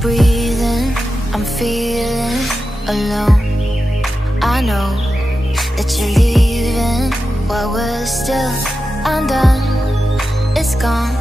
breathing, I'm feeling alone. I know that you're leaving while we're still undone. It's gone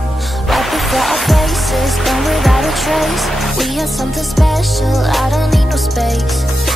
right before our faces, gone without a trace. We had something special, I don't need no space.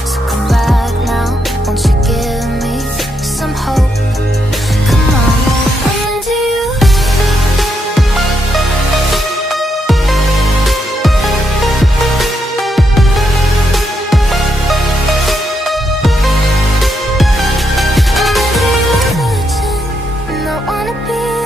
be